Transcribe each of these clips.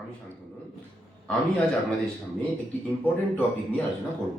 আমি শান্তনু। আমি আজ আপনাদের সামনে একটি ইম্পর্টেন্ট টপিক নিয়ে আলোচনা করব,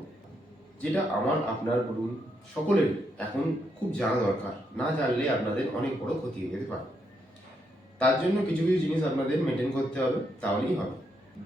যেটা আমার, আপনার বলুন, সকলের এখন খুব জানা দরকার। না জানলে আপনাদের অনেক বড় ক্ষতি হয়ে যেতে পারে। তার জন্য কিছু কিছু জিনিস আপনাদের মেনটেন করতে হবে, তাহলেই হবে।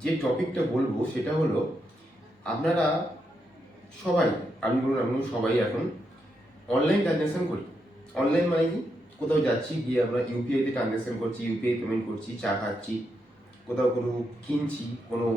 যে টপিকটা বলব, সেটা হলো, আপনারা সবাই, আমি বলুন আমি সবাই এখন অনলাইন ট্রানজ্যাকশন করি। অনলাইন মানে কি? কোথাও যাচ্ছি, গিয়ে আমরা ইউপিআইতে ট্রানজ্যাকশন করছি ইউপিআই পেমেন্ট করছি, চা খাচ্ছি কোথাও কোনো কিনছি, কোনো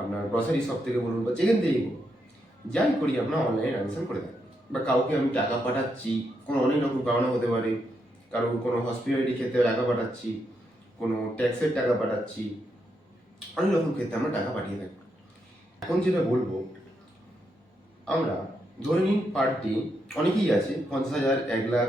আপনার গ্রসারি শপ থেকে বলুন বা যেখান থেকেই বলুন, যাই করি, আমরা অনলাইনে ট্রানজ্যাকশন করে থাকি। বা কাউকে আমি টাকা পাঠাচ্ছি, কোনো অনেক রকম কারণে হতে পারে। কারও কোনো হসপিটালিটি ক্ষেত্রে টাকা পাঠাচ্ছি, কোনো ট্যাক্সের টাকা পাঠাচ্ছি, অনেক রকম ক্ষেত্রে আমরা টাকা পাঠিয়ে থাকি। এখন যেটা বলব, আমরা ধরে নিন পার ডে অনেকেই আছে, পঞ্চাশ হাজার, এক লাখ,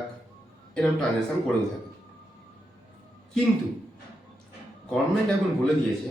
এরকম ট্রানজ্যাকশন করেও থাকে। কিন্তু গভর্নমেন্ট এখন বলে দিয়েছে,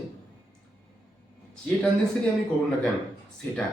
যে ট্রানজ্যাকশনই আমি করুন না কেন, সেটা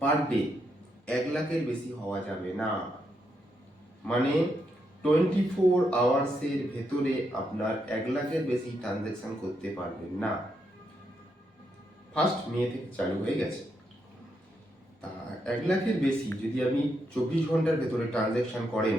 পার ডে এক লাখের বেশি হওয়া যাবে না। মানে টোয়েন্টি ফোর আওয়ার্সের ভেতরে আপনার এক লাখের বেশি ট্রানজ্যাকশন করতে পারবেন না। ফার্স্ট মে থেকে চালু হয়ে গেছে। তা এক লাখের বেশি যদি আপনি চব্বিশ ঘণ্টার ভেতরে ট্রানজ্যাকশন করেন,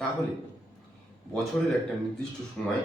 তাহলে বছরের একটা নির্দিষ্ট সময়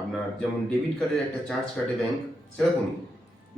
আপনার যেমন ডেবিট কার্ডের একটা চার্জ কাটে ব্যাংক সেরকমই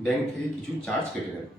ব্যাংক থেকে কিছু চার্জ কেটে নেবে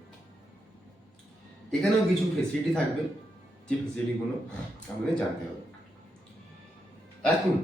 এখানেও কিছু ফেসিলিটি থাকবে, যে ফেসিলিটিগুলো আপনাদের জানতে হবে। এখন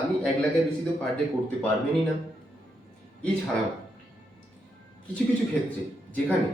আমি এক লাখের বেশি তো পার ডে করতে পারবেনই না। এছাড়াও কিছু কিছু ক্ষেত্রে যেখানে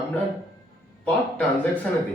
আপনার পার ট্রানজ্যাকশানেতে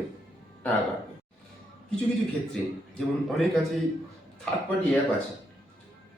টাকা কাটবে। কিছু কিছু ক্ষেত্রে যেমন অনেক আছে থার্ড পার্টি অ্যাপ আছে,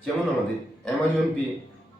যেমন আমাদের Amazon Pay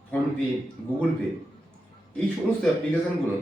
PhonePe Google Pay এই সমস্ত অ্যাপ্লিকেশানগুলো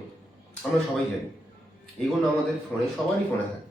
আমরা সবাই জানি। এগুলো আমাদের ফোনে সবারই ফোনে থাকে।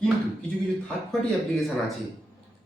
কিন্তু কিছু কিছু থার্ড পার্টি অ্যাপ্লিকেশান আছে,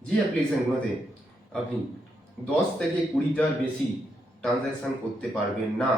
যে অ্যাপ্লিকেশানগুলোতে আপনি দশ থেকে কুড়িটার বেশি ট্রানজ্যাকশান করতে পারবেন না।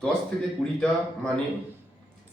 দশ থেকে কুড়িটা মানে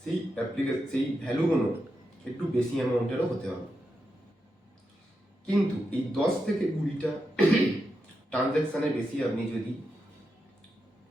সেই অ্যাপ্লিকেশন সেই ভ্যালুগুলো একটু বেশি অ্যামাউন্টেরও হতে হবে। কিন্তু এই দশ থেকে কুড়িটা ট্রানজ্যাকশানের বেশি আপনি যদি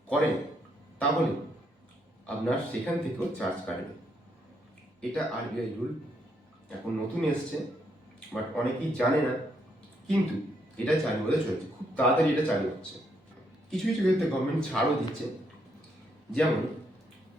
করেন, তাহলে আপনার সেখান থেকেও চার্জ কাটবে। এটা আরবিআই রুল এখন নতুন এসছে বাট অনেকেই জানে না, কিন্তু এটা চালু হতে চলেছে, খুব তাড়াতাড়ি এটা চালু হচ্ছে। কিছু কিছু ক্ষেত্রে গভর্নমেন্ট ছাড়ও দিচ্ছে। যেমন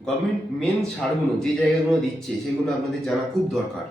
গভর্নমেন্ট মেন ছাড়গুলো, যে জায়গাগুলো দিচ্ছে, সেগুলো আপনাদের জানা খুব দরকার।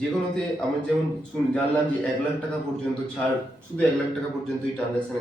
যেগুলোতে আমার যেমন শুন, জানলাম যে এক লাখ টাকা পর্যন্ত ছাড়, শুধু এক লাখ টাকা পর্যন্ত এই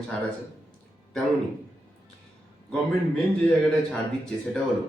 ছাড় আছে, তেমনই। গভর্নমেন্ট মেন যে জায়গাটায় ছাড় দিচ্ছে সেটা হলো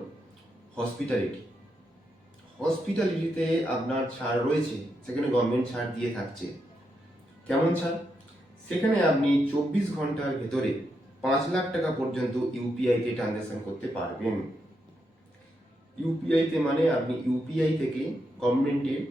হসপিটালিটি হসপিটালিটিতে আপনার ছাড় রয়েছে, সেখানে গভর্নমেন্ট ছাড় দিয়ে থাকছে। কেমন ছাড়? সেখানে আপনি চব্বিশ ঘণ্টার ভেতরে পাঁচ লাখ টাকা পর্যন্ত ইউপিআইতে ট্রানজ্যাকশন করতে পারবেন। ইউপিআইতে মানে আপনি ইউপিআই থেকে গভর্নমেন্টের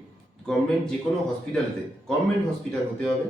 গভর্নমেন্ট যে কোনো হসপিটালতে গভর্নমেন্ট হসপিটাল হতে হবে।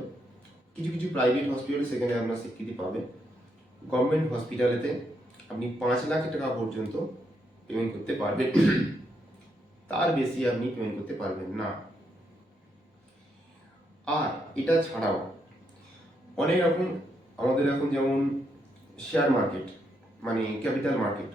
কিছু কিছু প্রাইভেট হসপিটাল সেখানে আপনার স্বীকৃতি পাবে গভর্নমেন্ট হসপিটালেতে আপনি পাঁচ লাখ টাকা পর্যন্ত পেমেন্ট করতে পারবেন। তার বেশি আপনি পেমেন্ট করতে পারবেন না। আর এটা ছাড়াও অনেক রকম আমাদের এখন যেমন শেয়ার মার্কেট মানে ক্যাপিটাল মার্কেট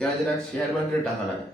যারা যারা শেয়ার মার্কেটে টাকা লাগায়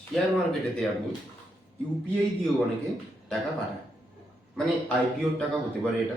শেয়ার মার্কেটেতে আপনি ইউপিআই দিয়েও অনেকে টাকা পাঠায়। মানে আইপিওর টাকা হতে পারে এটা।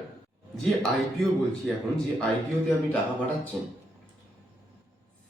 যে আইপিও বলছি এখন, যে আইপিওতে আপনি টাকা পাঠাচ্ছেন,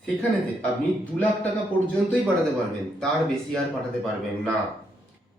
সেখানেতে আপনি দু লাখ টাকা পর্যন্তই পাঠাতে পারবেন। তার বেশি আর পাঠাতে পারবেন না।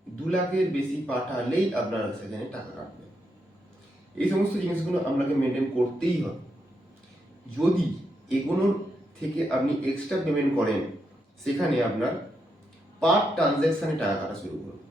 দু লাখের বেশি পাঠালেই আপনার সেখানে টাকা কাটবে। এই সমস্ত জিনিসগুলো আপনাকে মেনটেন করতেই হবে। যদি এগুলোর থেকে আপনি এক্সট্রা পেমেন্ট করেন, সেখানে আপনার পার ট্রানজ্যাকশানে টাকা কাটা শুরু করবে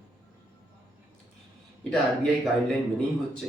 এটা আরবিআই গাইডলাইন মেনেই হচ্ছে।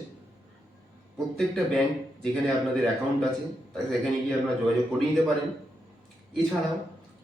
প্রত্যেকটা ব্যাংক যেখানে আপনাদের অ্যাকাউন্ট আছে তাই সেখানে গিয়ে আপনারা যোগাযোগ করে নিতে পারেন। এছাড়াও,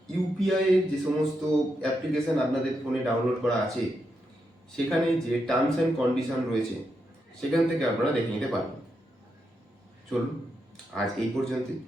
ইউপিআই যে সমস্ত অ্যাপ্লিকেশন আপনাদের ফোনে ডাউনলোড করা আছে, সেখানে যে টার্মস অ্যান্ড কন্ডিশন রয়েছে, সেখান থেকে আপনারা দেখে নিতে পারবেন। চলুন আজ এই পর্যন্তই।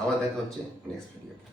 আবার দেখা হচ্ছে নেক্সট ভিডিও